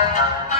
Música